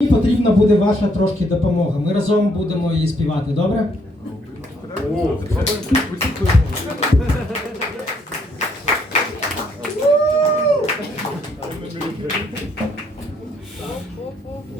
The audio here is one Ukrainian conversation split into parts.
Мені потрібна буде ваша трошки допомога. Ми разом будемо її співати, добре?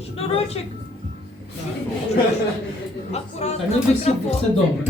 Шнурочек. Та ніби все, все добре.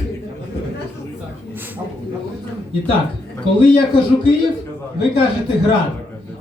І так, коли я кажу Київ, ви кажете град.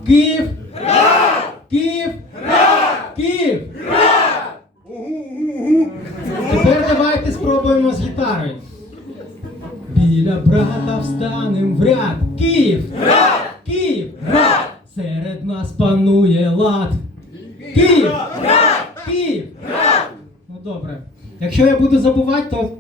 Київ! Град! Київ! Град! Київ! Тепер давайте спробуємо з гітарою. Біля брата встанем в ряд. Київ! Град! Київ! Град! Серед нас панує лад. Київ! Град! Київ! Град! Ну добре. Якщо я буду забувати, то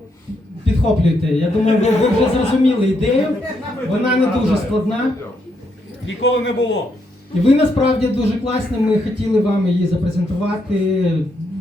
підхоплюйте. Я думаю, ви, ви вже зрозуміли ідею. Вона не дуже складна. Ніколи не було. І ви насправді дуже класні. Ми хотіли вам її запрезентувати.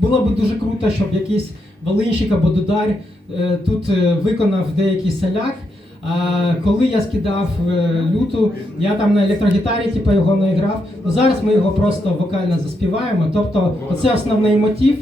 Було б дуже круто, щоб якийсь Волинщик або Дудар е, тут е, виконав деякий соляк. А коли я скидав е, люту, я там на електрогітарі типу, його не грав. Ну, зараз ми його просто вокально заспіваємо. Тобто, це основний мотив.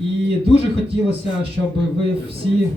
І дуже хотілося, щоб ви всі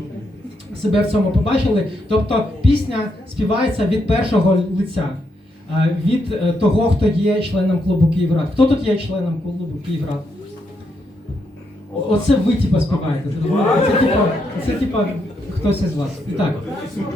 себе в цьому побачили. Тобто пісня співається від першого лиця, від е, того, хто є членом клубу Київрад. Хто тут є членом клубу Київрад? Оце ви типа співаєте. Це типа, це типа хтось із вас. І так.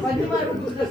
Поднимай руку за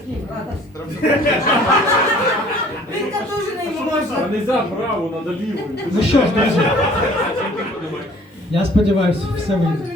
не А нельзя праву, надо ліву. Ну що ж, друзі. Я сподіваюся, все вийде.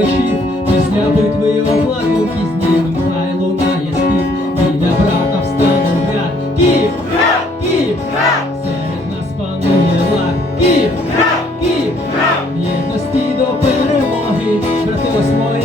душі, після битви оплаку пізні хай лунає спів, біля брата встану град, кіп град, кіп град, серед нас панує лад, Київ, град, Київ, град, єдності до перемоги, братилось моє.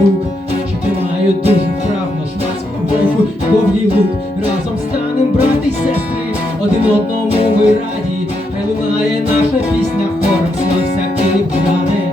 Рук, що тримаю дуже вправно шмат бойку, довгий лук. Разом станем, брати й сестри, один одному ми раді, хай лунає наша пісня хором, слався Київграде.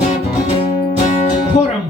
Хором,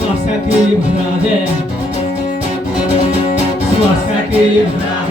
слався Київграде. Слався Київграде.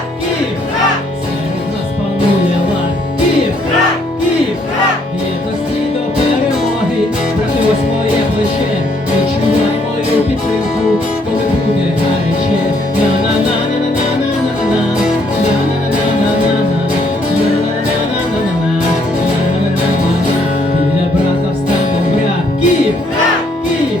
Київ,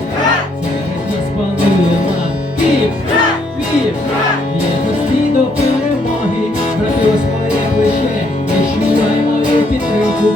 нас панує лад. Київ, Київ, єдності до перемоги. Брати, ось моє плече, відчувай мою підтримку,